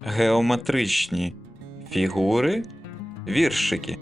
Геометричні фігури, віршики.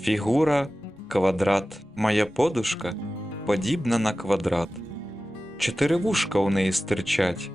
Фігура квадрат. Моя подушка подібна на квадрат. Чотири вушка у неї стирчать.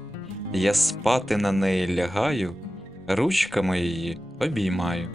Я спати на неї лягаю, ручками її обіймаю.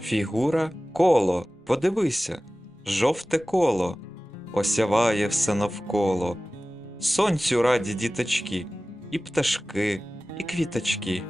Фігура коло, подивися, жовте коло, осяває все навколо. Сонцю раді діточки, і пташки, і квіточки.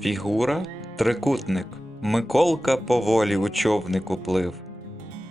Фігура трикутник. Миколка поволі у човнику плив.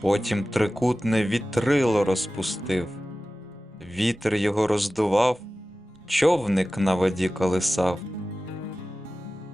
Потім трикутне вітрило розпустив. Вітер його роздував, човник на воді колисав.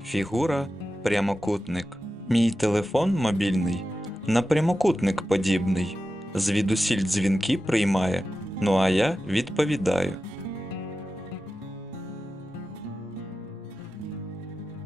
Фігура прямокутник. Мій телефон мобільний на прямокутник подібний. Звідусіль дзвінки приймає, ну а я відповідаю.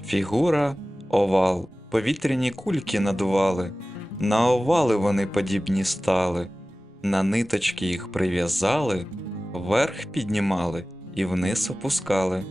Фігура овал. Повітряні кульки надували. На овали вони подібні стали. На ниточки їх прив'язали, вверх піднімали і вниз опускали.